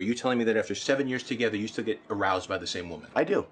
Are you telling me that after seven years together, you still get aroused by the same woman? I do.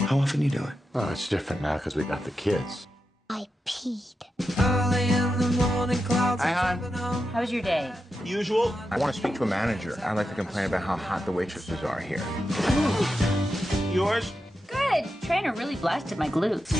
How often do you do it? Oh, it's different now because we got the kids. I peed. Hi, hon. How was your day? Usual. I want to speak to a manager. I'd like to complain about how hot the waitresses are here. Yours? Good. Trainer really blasted my glutes.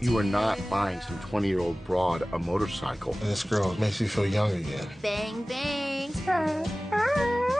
You are not buying some 20 year old broad a motorcycle. This girl makes me feel young again. Bang, bang.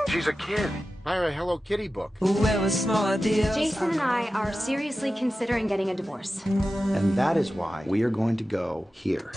She's a kid. Hire a Hello Kitty book. Jason and I are seriously considering getting a divorce. And that is why we are going to go here.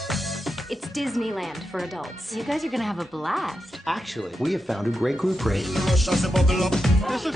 It's Disneyland for adults. You guys are gonna have a blast. Actually, we have found a great group rate. This looks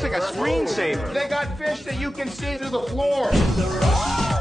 like a screensaver. They got fish that you can see through the floor.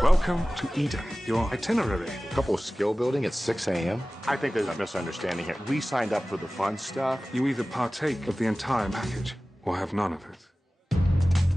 Welcome to Eden, your itinerary. A couple of skill building at 6 a.m. I think there's a misunderstanding here. We signed up for the fun stuff. You either partake of the entire package or have none of it.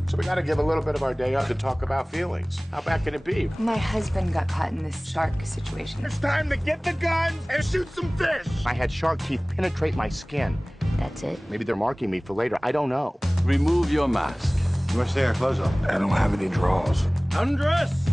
So we got to give a little bit of our day up to talk about feelings. How bad can it be? My husband got caught in this shark situation. It's time to get the guns and shoot some fish. I had shark teeth penetrate my skin. That's it. Maybe they're marking me for later. I don't know. Remove your mask. You must stay our clothes off. I don't have any drawers. Undress.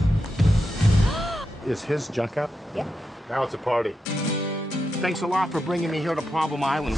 Is his junk out? Yep. Now it's a party. Thanks a lot for bringing me here to Problem Island.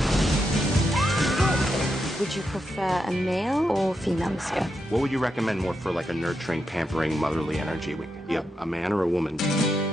Would you prefer a male or female, monsieur? What would you recommend more for like a nurturing, pampering, motherly energy? Would it be a, a man or a woman?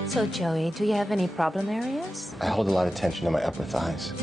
So, Joey, do you have any problem areas? I hold a lot of tension in my upper thighs.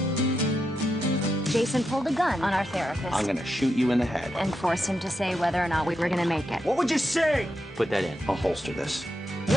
Jason pulled a gun on our therapist I'm gonna shoot you in the head. And force him to say whether or not we were gonna make it. What would you say? Put that in. I'll holster this. Who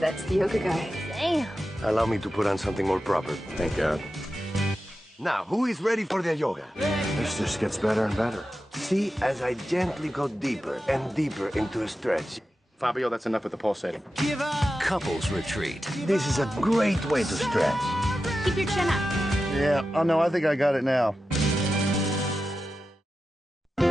That's the yoga guy. Damn. Allow me to put on something more proper. Thank God. Now, who is ready for the yoga? This just gets better and better. See, as I gently go deeper and deeper into a stretch. Fabio, that's enough with the pulsating. Couples retreat. This is a great way to stretch. Keep your chin up. Yeah, oh no, I think I got it now.